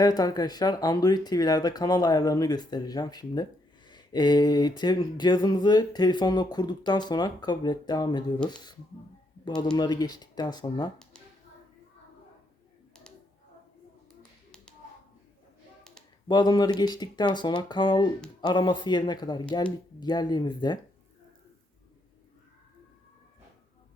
Evet arkadaşlar Android TV'lerde kanal ayarlarını göstereceğim şimdi. Ee, te- cihazımızı telefonla kurduktan sonra kabul et devam ediyoruz. Bu adımları geçtikten sonra. Bu adımları geçtikten sonra kanal araması yerine kadar gel geldiğimizde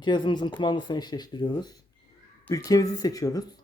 cihazımızın kumandasını eşleştiriyoruz. Ülkemizi seçiyoruz.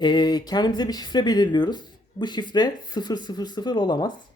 Ee, kendimize bir şifre belirliyoruz. Bu şifre 000 olamaz.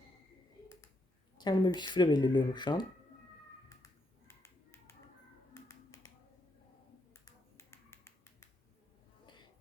Kendime bir şifre belirliyorum şu an.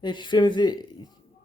E, şifremizi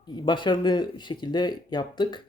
başarılı şekilde yaptık.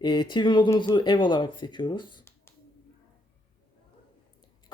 E, TV modumuzu ev olarak seçiyoruz.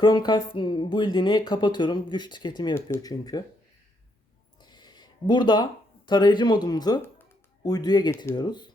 Chromecast build'ini kapatıyorum. Güç tüketimi yapıyor çünkü. Burada tarayıcı modumuzu uyduya getiriyoruz.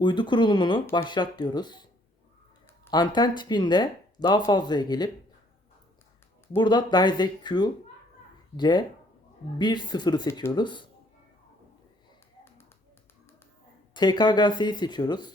Uydu kurulumunu başlat diyoruz. Anten tipinde daha fazlaya gelip burada Direct Q C 1.0'ı seçiyoruz. TKGS'yi seçiyoruz.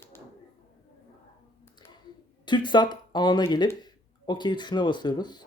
TürkSat ağına gelip OK tuşuna basıyoruz.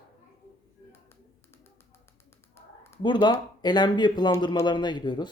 Burada LNB yapılandırmalarına giriyoruz.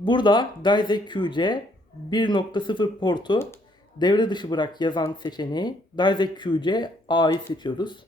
Burada Direct QC 1.0 portu devre dışı bırak yazan seçeneği Direct QC A'yı seçiyoruz.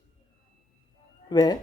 Ve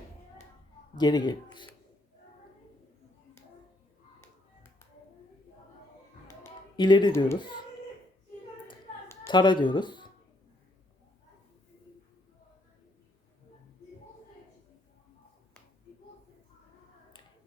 geri geliyoruz. İleri diyoruz. Tara diyoruz.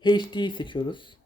HD'yi seçiyoruz.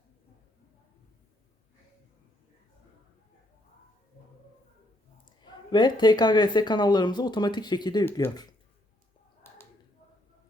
Ve TKGS kanallarımızı otomatik şekilde yüklüyor.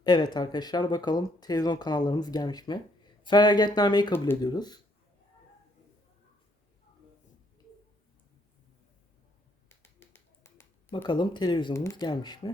Evet arkadaşlar bakalım televizyon kanallarımız gelmiş mi? Feragatnameyi kabul ediyoruz. Bakalım televizyonumuz gelmiş mi?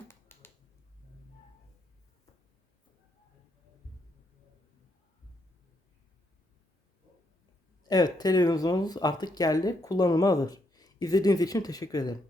Evet televizyonumuz artık geldi. Kullanıma hazır. İzlediğiniz için teşekkür ederim.